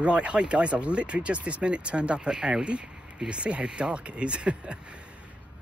Right, hi guys, I've literally just this minute turned up at ALDI. You can see how dark it is.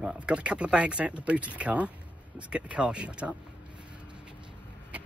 right, I've got a couple of bags out of the boot of the car. Let's get the car shut up.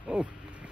Oh,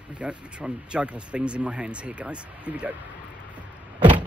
we go. Try and juggle things in my hands here, guys. Here we go.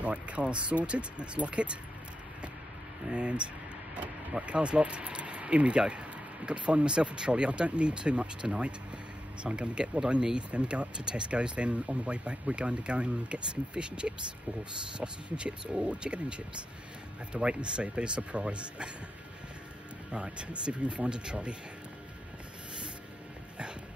Right, car's sorted. Let's lock it. And, right, car's locked. In we go. I've got to find myself a trolley. I don't need too much tonight. So I'm going to get what I need, then go up to Tesco's. Then on the way back, we're going to go and get some fish and chips, or sausage and chips, or chicken and chips. I have to wait and see, but it's a surprise. right, let's see if we can find a trolley.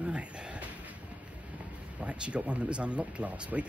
Right. I actually got one that was unlocked last week.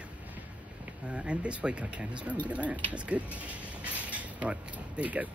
Uh, and this week I can as well. Look at that. That's good. Right, there you go.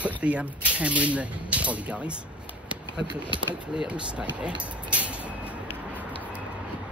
Put the um, camera in the trolley, guys. Hopefully, hopefully it will stay there.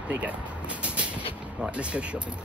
There you go. Right, let's go shopping.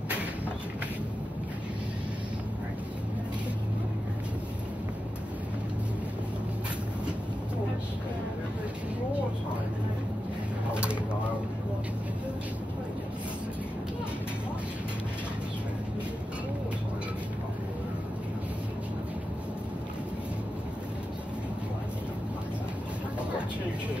What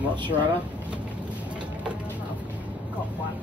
mozzarella? Got one.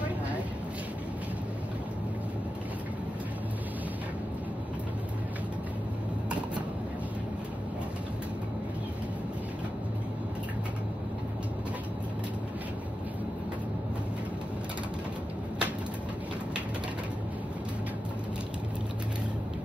Okay.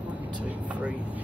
One, two,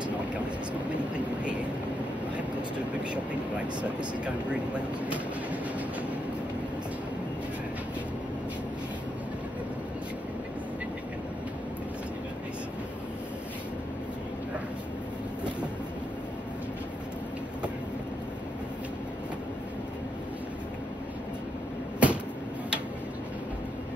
tonight, guys. There's not many people here. I haven't got to do a big shop anyway, so this is going really well.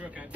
You're okay.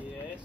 Yes.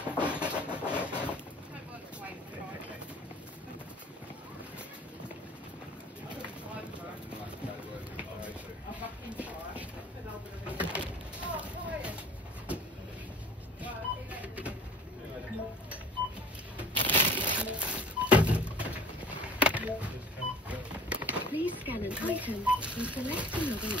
Please scan an item and select option.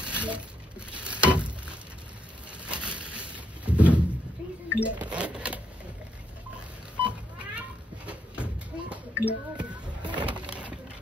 The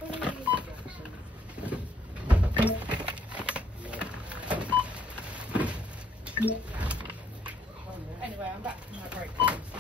the instructions. Anyway, I'm back from my break room, so.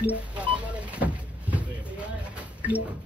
Right, I'm on in. See you later.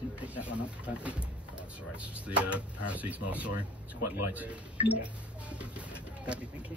Didn't pick that one up, don't think. That's all right. It's the uh, paracetamol. Sorry, it's quite light. Yeah. Lovely, thank you.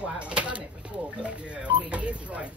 Wow, I've done it before, but it is right.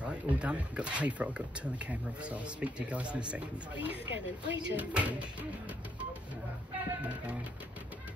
Right, all done. I've got to pay for it. I've got to turn the camera off, so I'll speak to you guys in a second. Please scan an item. Uh.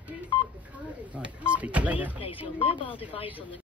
Please put the card into Right, the speak to you later. Please place your mobile device on the